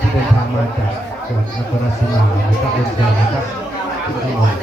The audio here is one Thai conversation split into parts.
ที่เดินทางมาจากจังหวัดนครราชสีมานะครับเดินทางนะครับทุกคน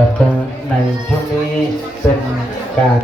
แล้วก็ในช่วงนี้เป็นการ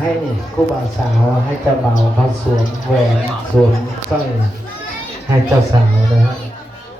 ให้คู่บ่าวสาวให้เจ้าบ่าวเขาสวมแหวนสวมสร้อยให้เจ้าสาวนะฮะ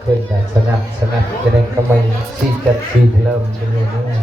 เคยแต่สนับสนับจะได้ก็ไม่ซีจัดซีเริ่มเป็นย่างนี้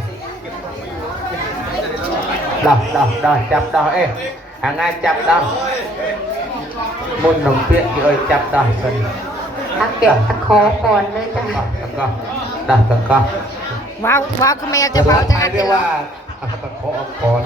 ดอกดอกดอกจับดอกเอ๊ะหางานจับดอกมุนหนมเปียกเอ้ยจับดอกสิทักเปียกตะขอก่อนเลยจ้ะแล้วก็ดอกแล้วก็ ว้าวว้าวขแมจะจะเบาเล่าจะไปงัดเรียกว่าว่าตะขอก่อน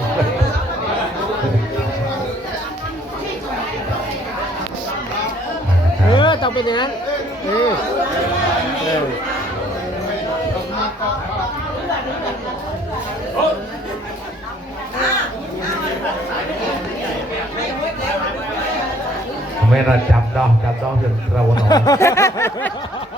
เออต้องเป็นอย่างนั้นเออเออไม่ระจับดอกจับดอกจนเราหนอ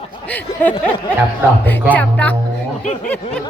จับดอกเป็นก้อนจับดอก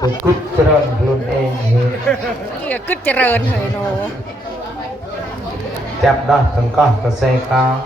เป็นกุศลรุนเองนี่เกี่ยกึดเจริญเหยโนจับดอกเป็นก้อนกระเซกอง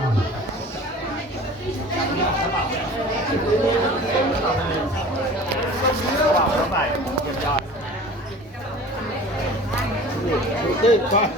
ตื้นก่อน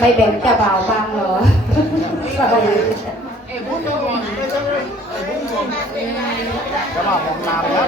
ไม่แบ่งจะเบาบ้างเหรอสบาย จะมาของน้ำแล้ว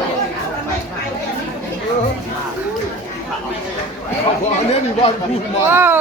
เขาบอกอันนี้นี่บอลพูดมาว้าว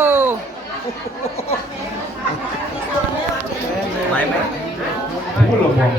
ผู้ลงมอง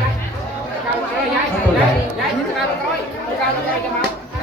ตัวใหญ่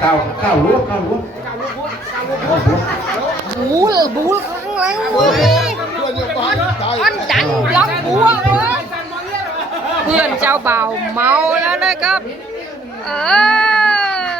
ข้าวข้าวลวกข้าวลวกบูลบูลข้างหลังเว้ยเพื่อนยังบ้านใจอันจันล็อกบัวเว้ยเพื่อนเจ้าเบาเมาแล้วนะครับ เออ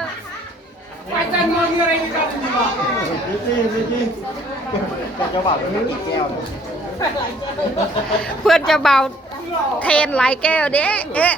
พี่จี้พี่จี้จะบอกว่ากี่แก้วเพื่อนจ้าเบาเทนหลายแก้วเด้เอ๊ะ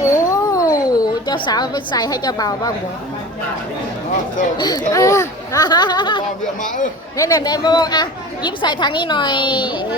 โอ้เจ้าสาวไปใส่ให้เจ้าเบาบ้างบ่ เสิร์ฟเออพอเบียมาเออเนี่ยเนี่ยเนี่ยมองอะยิ้มใส่ทางนี้หน่อยเอ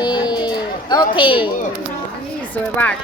อโอเค สวยมาก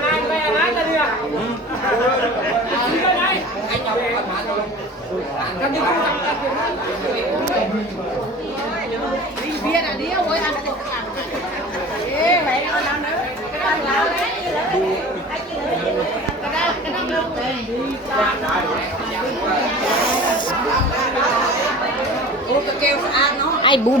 ไอ้บุญ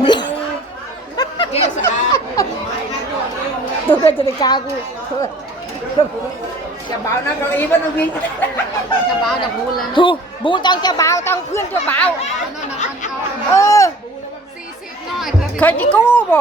ตัวเป็จะได้กากูจะเบานะเกาหลีมันวิ่งจะเบาจากบูนแล้วถูกบูนต้องจะเบาต้องเพื่อนจะเบาเออสี่สิบหน่อยเคยจะกู้บ่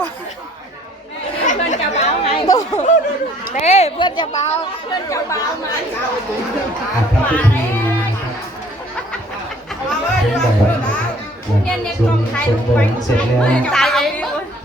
เพื่อนจะเบาไง เด้เพื่อนจะเบาเพื่อนจะเบาไหมาทำพิธีเนี่ยเนี่ยกองไทยลงไปเสร็จแล้วตายเอง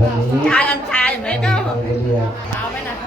ตอนนี้ตายอันชายไหมก็เราเรียก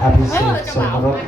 อภิเษกสมรส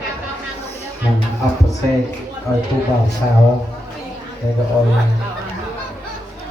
นางอัปเสกออยผู้บ่าวสาวแล้วก็ออย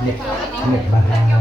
เนี่ยเนี่ยมาหาอยู่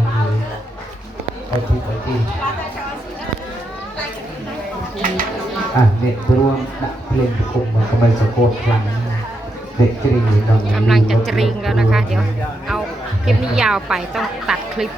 ออยที่ไปที่ อะเน็ตรวมนักเพลงคุมมันก็ไม่สะโคตรครั้งเด็กจริงน้องกำลังจะจริงแล้วนะคะ เดี๋ยวเอาคลิปนี้ยาวไปต้องตัดคลิป